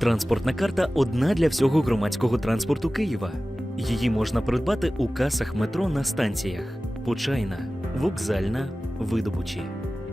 Транспортна карта одна для всього громадського транспорту Києва. Її можна придбати у касах метро на станціях Почайна, Вокзальна, Видобучі,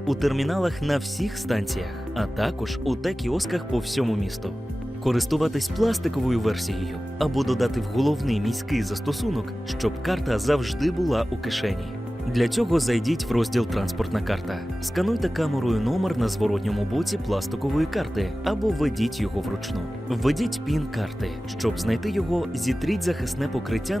у терміналах на всіх станціях, а також у та кіосках по всьому місту. Користуватись пластиковою версією або додати в головний міський застосунок, щоб карта завжди була у кишені. Для цього зайдіть в розділ Транспортна карта. Скануйте камерою номер на зворотньому боці пластикової карти або введіть його вручну. Введіть пін карти. Щоб знайти його, зітріть захисне покриття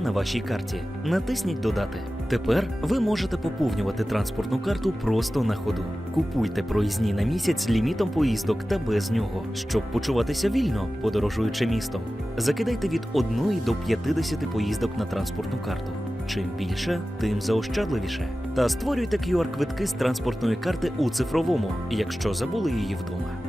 на вашій карті. Натисніть Додати. Тепер ви можете поповнювати транспортну карту просто на ходу. Купуйте проїзні на місяць лімітом поїздок та без нього, щоб почуватися вільно, подорожуючи містом. Закидайте від 1 до 50 поїздок на транспортну карту. Чим більше, тим заощадливіше. Та створюйте QR-квитки з транспортної карти у цифровому, якщо забули її вдома.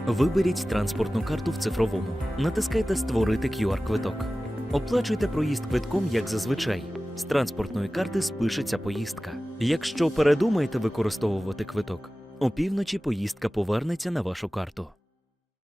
Виберіть транспортну карту в цифровому. Натискайте Створити QR-квиток. Оплачуйте проїзд квитком, як зазвичай. З транспортної карти спишеться поїздка. Якщо передумаєте використовувати квиток, опівночі поїздка повернеться на вашу карту.